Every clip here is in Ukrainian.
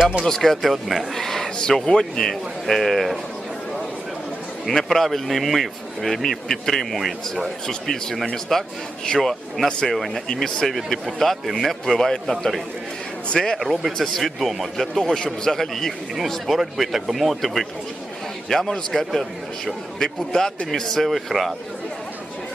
Я можу сказати одне. Сьогодні е, неправильний міф, е, міф підтримується в суспільстві на містах, що населення і місцеві депутати не впливають на тарифи. Це робиться свідомо для того, щоб взагалі їх ну, з боротьби, так би мовити, виключити. Я можу сказати одне, що депутати місцевих рад,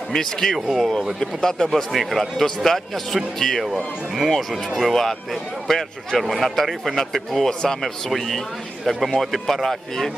міські голови, депутати обласних рад достатньо суттєво можуть впливати в першу чергу на тарифи на тепло саме в своїй, так би мовити, парафії,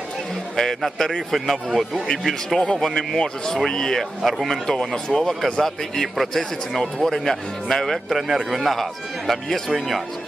е, на тарифи на воду, і більш того, вони можуть своє аргументоване слово казати і в процесі ціноутворення на електроенергію, на газ. Там є свої нюанси.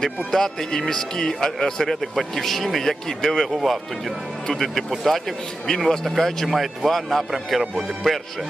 Депутати і міський осередок батьківщини, який делегував туди, туди депутатів, він, власне кажучи, має два напрямки роботи. Перше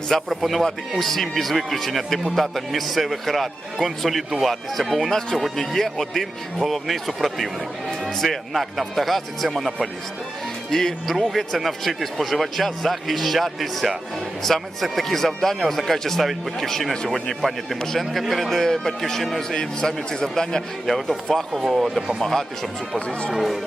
запропонувати усім без виключення депутатам місцевих рад консолідуватися, бо у нас сьогодні є один головний супротивник: це НАК Нафтогаз і це монополісти. І друге це навчити споживача захищатися. Саме це такі завдання, кажучи, ставить батьківщина сьогодні і пані Тимошенко перед е, батьківщиною. І саме ці завдання я готов фахово допомагати, щоб цю позицію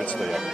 відстояти.